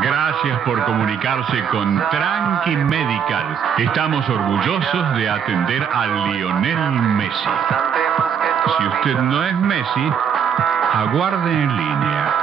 Gracias por comunicarse con Tranqui Medical. Estamos orgullosos de atender a Lionel Messi. Si usted no es Messi, aguarde en línea.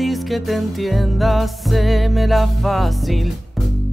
Que te entienda, la fácil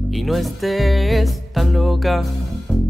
y no estés tan loca.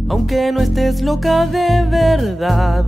Aunque no estés loca de verdad,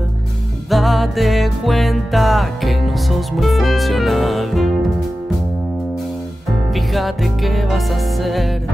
date cuenta que no sos muy funcional. Fíjate qué vas a hacer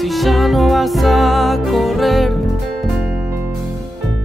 si ya no vas a correr.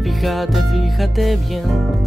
Fíjate, fíjate bien.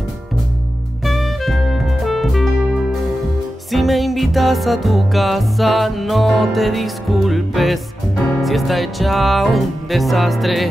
Si me invitas a tu casa, no te disculpes si está hecha un desastre.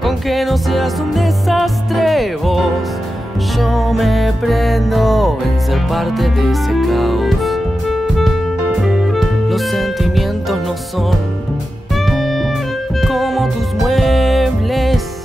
Con que no seas un desastre vos, yo me prendo en ser parte de ese caos. Los sentimientos no son como tus muebles.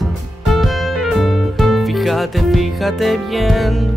Fíjate, fíjate bien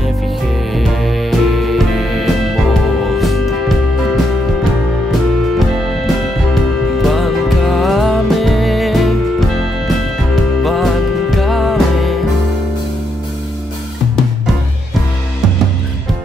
me fijé en vos. Bancame, bancame.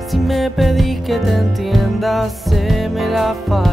Si me pedís que te entienda, la fácil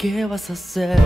qué vas a hacer,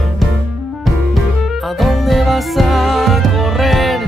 a dónde vas a correr.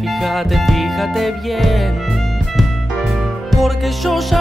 Fíjate, fíjate bien, porque yo ya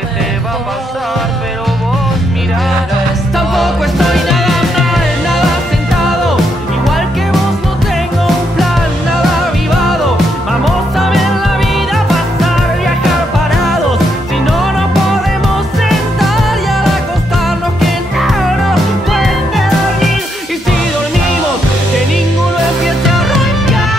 que te va a pasar, pero vos mirá, tampoco estoy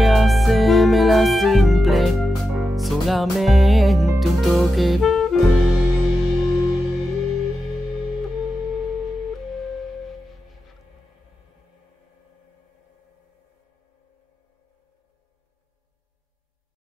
banque, hacémela simple. Solamente un toque